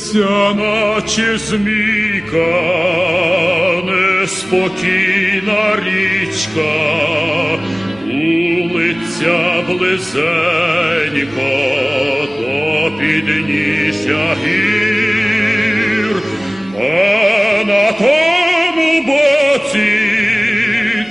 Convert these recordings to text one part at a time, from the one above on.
В'ється, наче змійка, неспокійна річка, улиця близенько, до підніжжя гір, а на тому боці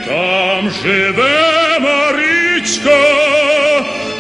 там живе Марічка,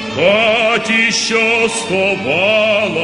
в хаті, що сховалась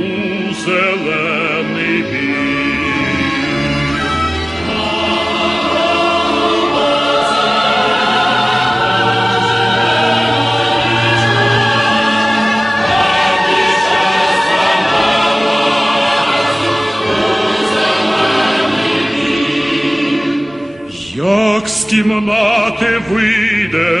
кімнати вийде,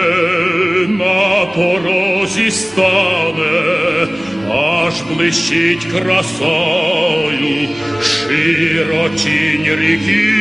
на порозі стане, аж блищить красою широчінь ріки,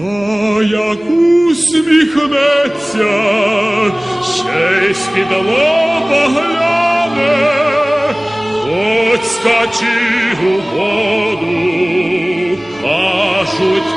а як усміхнеться, ще й з-під лоба гляне, Хоть скачи у воду, кажуть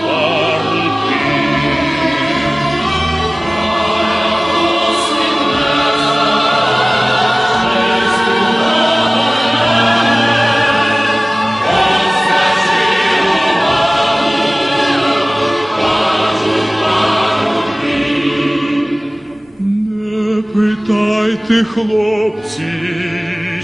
питайте, хлопці,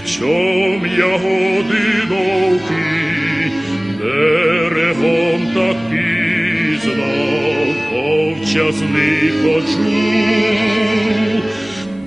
чом я одинокий, берегом так пізно, повчасний ходжу,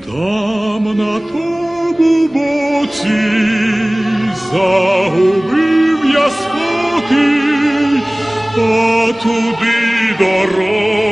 там на тому боці загубив я спокій, а туди дороги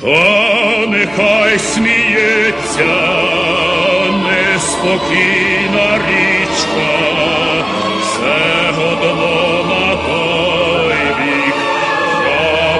Та нехай сміється неспокійна річка, все одно на той бік, я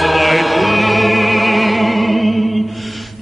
знайду.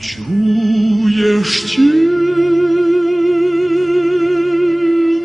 Чуєш чи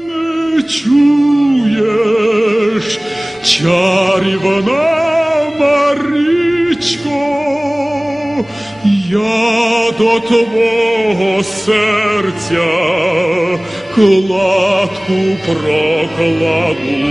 не чуєш, чарівна Марічко, я до твого серця кладку прокладу.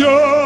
Твого